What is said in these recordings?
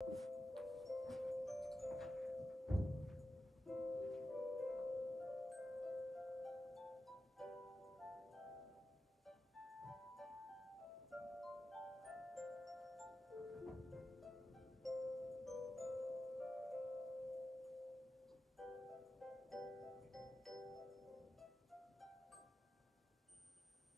you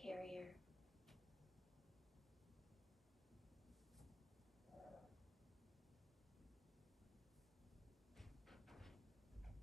Carrier.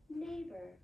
Neighbor.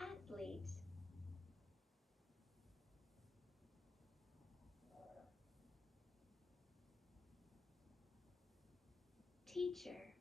Athlete. Teacher.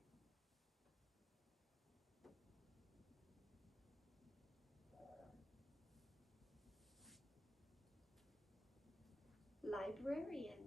Librarian.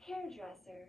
Hairdresser.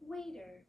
Waiter.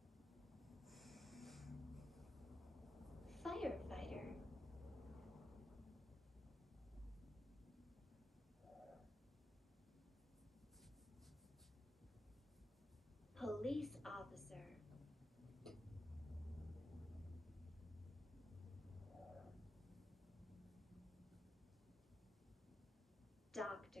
Doctor.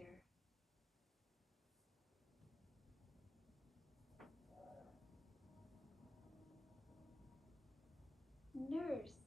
Nurse.